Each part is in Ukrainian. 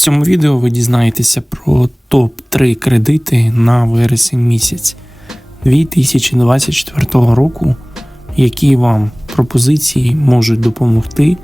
цьому відео ви дізнаєтеся про топ-3 кредити на вересень місяць 2024 року, які вам пропозиції можуть допомогти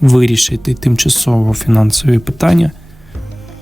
вирішити тимчасово фінансові питання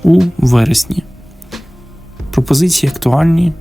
у вересні. Пропозиції актуальні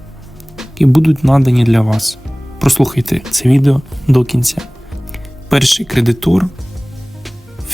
і будуть надані для вас. Прослухайте це відео до кінця. Перший кредитор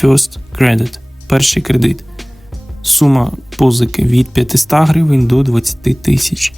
First Credit. Перший кредит. Сума позики від 500 гривень до 20 тисяч.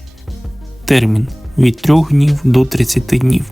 Термін від 3 днів до 30 днів.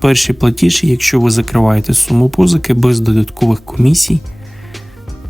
Перший платіж, якщо ви закриваєте суму позики без додаткових комісій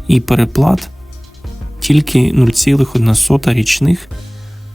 і переплат тільки 0,1 річних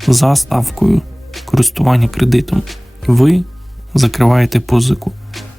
за ставкою користування кредитом. Ви закриваєте позику.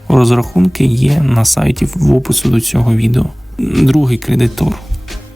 Розрахунки є на сайті в опису до цього відео. Другий кредитор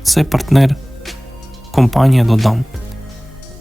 це партнер компанія Додам.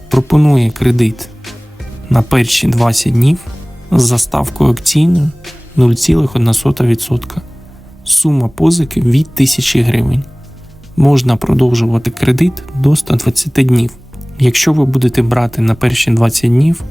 Пропонує кредит на перші 20 днів з заставкою акційною 0,1%. Сума позики від 1000 гривень. Можна продовжувати кредит до 120 днів. Якщо ви будете брати на перші 20 днів,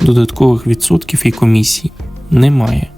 додаткових відсотків і комісій немає.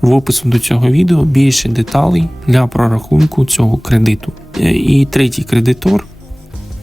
В опису до цього відео більше деталей для прорахунку цього кредиту. Е, І третій кредитор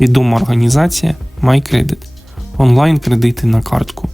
відома організація MyCredit. Онлайн кредити на картку.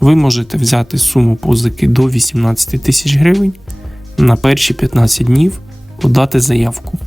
Ви можете взяти суму позики до 18 тисяч гривень на перші 15 днів подати заявку.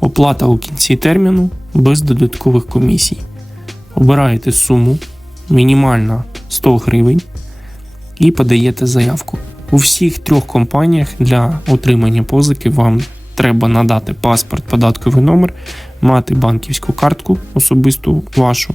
Оплата у кінці терміну без додаткових комісій. Обираєте суму мінімальна 100 гривень і подаєте заявку. У всіх трьох компаніях для отримання позики вам треба надати паспорт, податковий номер, мати банківську картку особисту вашу,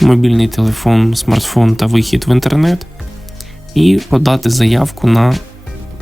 мобільний телефон, смартфон та вихід в інтернет, і подати заявку на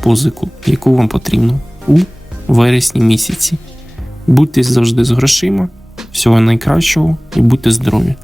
позику, яку вам потрібно у вересні місяці. Будьте завжди з грошима, всього найкращого і будьте здорові!